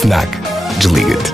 FNAC. Desliga-te.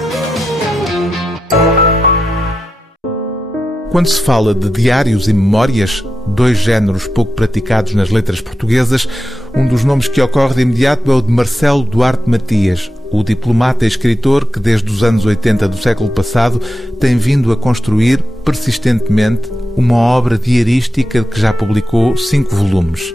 Quando se fala de diários e memórias, dois géneros pouco praticados nas letras portuguesas, um dos nomes que ocorre de imediato é o de Marcelo Duarte Matias, o diplomata e escritor que desde os anos 80 do século passado tem vindo a construir persistentemente uma obra diarística que já publicou cinco volumes.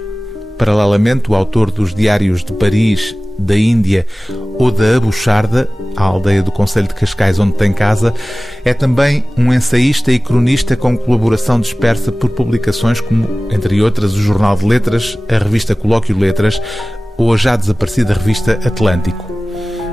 Paralelamente, o autor dos Diários de Paris, da Índia ou da Abucharda, a aldeia do Conselho de Cascais onde tem casa, é também um ensaísta e cronista com colaboração dispersa por publicações como, entre outras, o Jornal de Letras, a revista Colóquio Letras ou a já desaparecida revista Atlântico.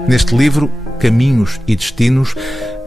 Neste livro, Caminhos e Destinos,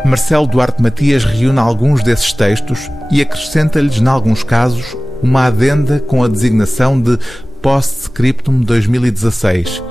Marcelo Duarte Matias reúne alguns desses textos e acrescenta-lhes, em alguns casos, uma adenda com a designação de Postscriptum 2016.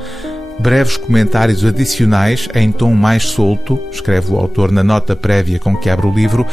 Breves comentários adicionais em tom mais solto, escreve o autor na nota prévia com que abre o livro,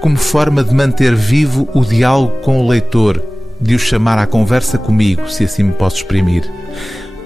como forma de manter vivo o diálogo com o leitor, de o chamar à conversa comigo, se assim me posso exprimir.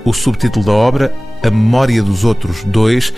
O subtítulo da obra, A Memória dos Outros Dois,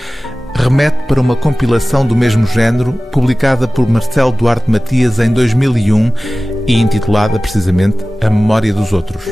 remete para uma compilação do mesmo género, publicada por Marcelo Duarte Matias em 2001 e intitulada precisamente A Memória dos Outros.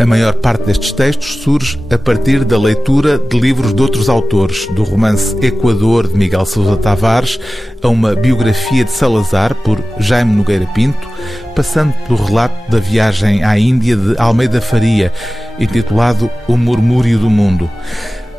A maior parte destes textos surge a partir da leitura de livros de outros autores, do romance Equador de Miguel Sousa Tavares a uma biografia de Salazar por Jaime Nogueira Pinto, passando pelo relato da viagem à Índia de Almeida Faria, intitulado O Murmúrio do Mundo.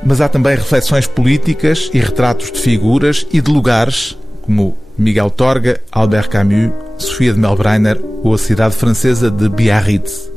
Mas há também reflexões políticas e retratos de figuras e de lugares, como Miguel Torga, Albert Camus, Sofia de Melbreiner ou a cidade francesa de Biarritz.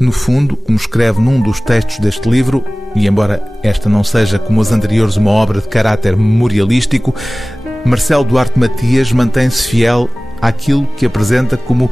No fundo, como escreve num dos textos deste livro, e embora esta não seja como as anteriores uma obra de caráter memorialístico, Marcelo Duarte Matias mantém-se fiel àquilo que apresenta como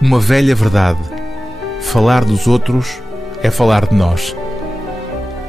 uma velha verdade. Falar dos outros é falar de nós.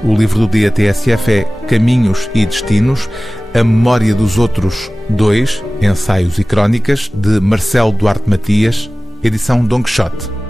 O livro do dia TSF é Caminhos e Destinos, a memória dos outros dois, ensaios e crónicas, de Marcelo Duarte Matias, edição Don Quixote.